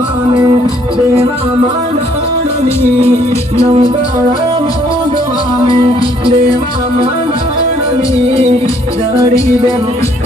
હારા નવદાને દેવા માનની નવદાને દેવા માનની દડી બેન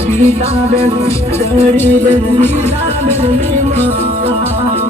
ગીતા બેન દડી બેન ગીતા બેન,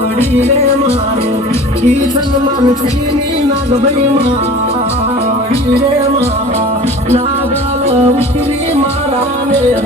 માડી રે મારે ઈ સન્માન શ્રીની નાગભાઈ માડી રે મારા નાગલ ઉતરી મારા રે આ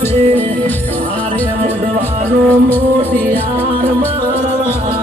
છે. મારે મુદવાનો મોટિયાર મારવા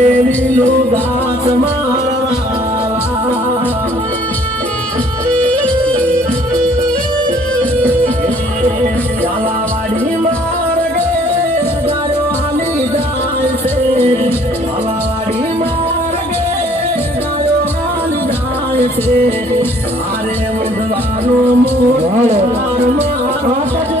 જાય છે મારે મુદવાનું મોઢું મારવા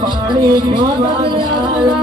પાણી પીવા જાય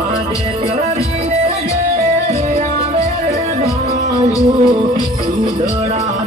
આજે કરીને આવે બાયું સુધડા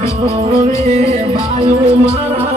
બાયું મારા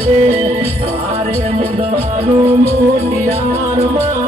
છે. તારે મુદવાનું મોટિયાર મારા.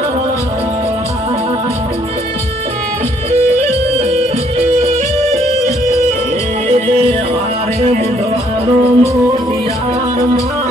મુદવાનું મોટિયાર મારા.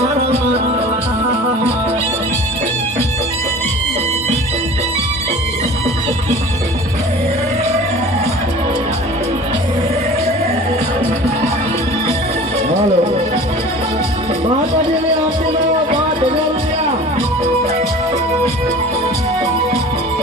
માતાજીની આરતીમાં પાંચ હજાર રૂપિયા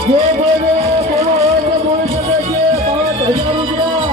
જે કોઈને બોલો હોય તો બોલી શકે છે પાંચ હજાર રૂપિયા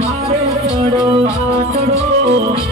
મારે ચડો આચડો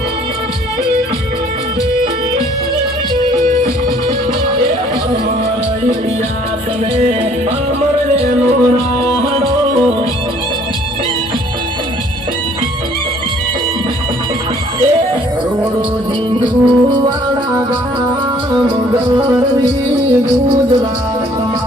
ગરવી ગુજરાતમાં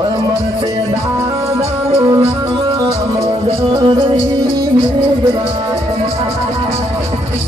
અમર છે દાદાનું નામ ગરવી ગુજરાતમાં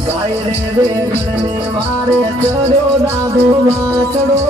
ગાય રે વેગળને મારે ચડ્યો દાદો વાછડો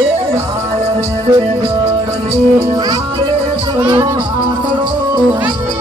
એ ગાય રે વેગળની મારે ચડ્યો વાછડો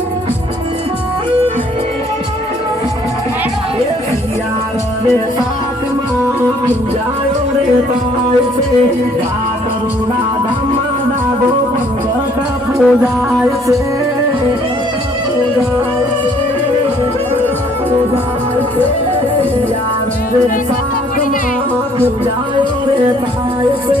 જાયો રે તાય છે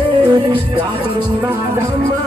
જાત રૂડા ધામા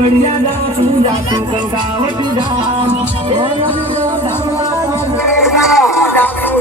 જાતું લીમડિયા જાતું કંકાવટી ધામ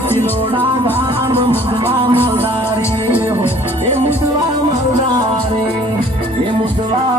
ચિલોડા ધામ મુદવા મલદારે હો દેવા મુદવા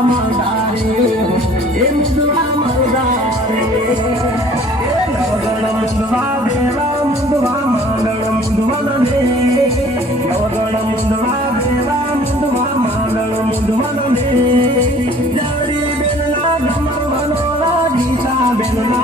માંગણ મુદવા દે નવગણ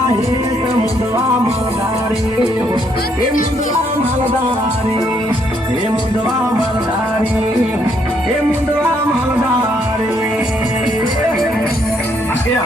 હેત મુદવા મલદારે હો મુદવા મલદારે એ મુદવા મલદારે એ મુદવા મલદારે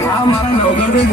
હા મારા નવગણની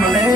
મને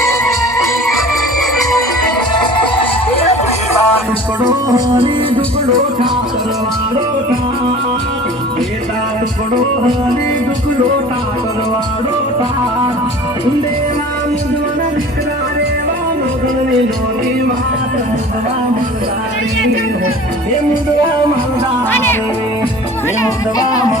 મુદવા હો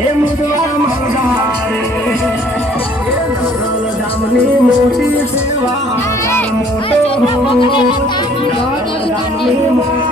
એ મુદવા મલદારી ગામની મોટી સેવા મોટો ગામની મોટી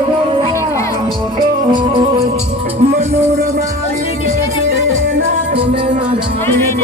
સેવા મોટો મુદવા મલદારી એ મુદવા મલદારી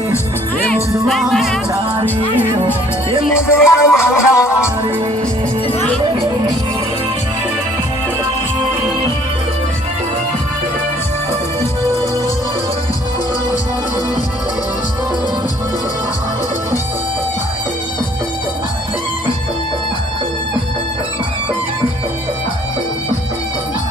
એ મુદવા મલદારી એ મુદવા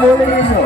બોલી લીધો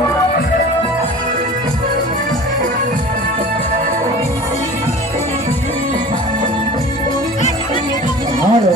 હાલો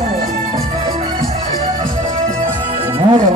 હાલો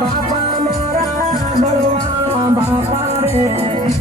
બાપા મારા બળવા બાપા રે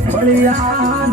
બળિયા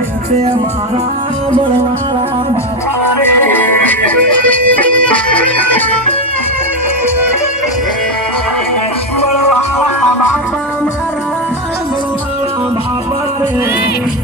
મારા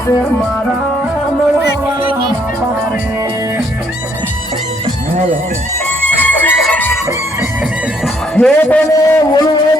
મારા મળવાલા બાપા રે તને બોલવું હોય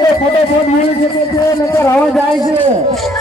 મળી શકે છે નકર જાય છે.